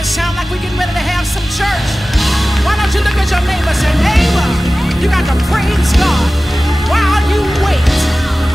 it sound like we're getting ready to have some church. Why don't you look at your neighbor and say, neighbor, you got to praise God while you wait.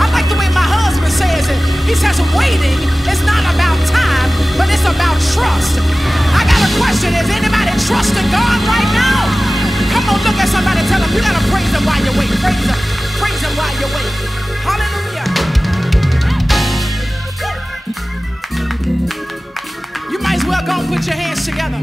I like the way my husband says it. He says waiting is not about time, but it's about trust. I got a question. Is anybody trusting God right now? Come on, look at somebody tell them you got to praise him while you wait. Praise him. Put your hands together.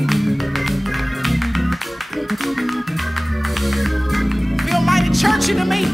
Feel mighty churchy to me.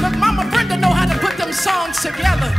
Look, Mama Brenda know how to put them songs together.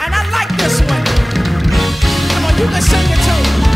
And I like this one. Come on, you can sing it too.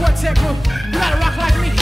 quartet group. You gotta rock like me.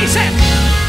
me, said.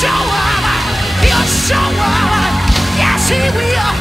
show up. He'll show up. Yes, he will.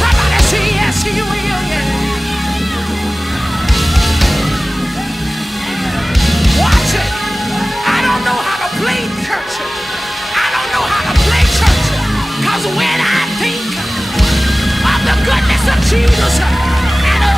Somebody say yes, he will. Yeah. Watch it. I don't know how to play church. I don't know how to play when I think of the goodness of Jesus and uh,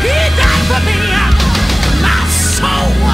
He died for me. My soul.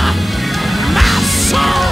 Oh.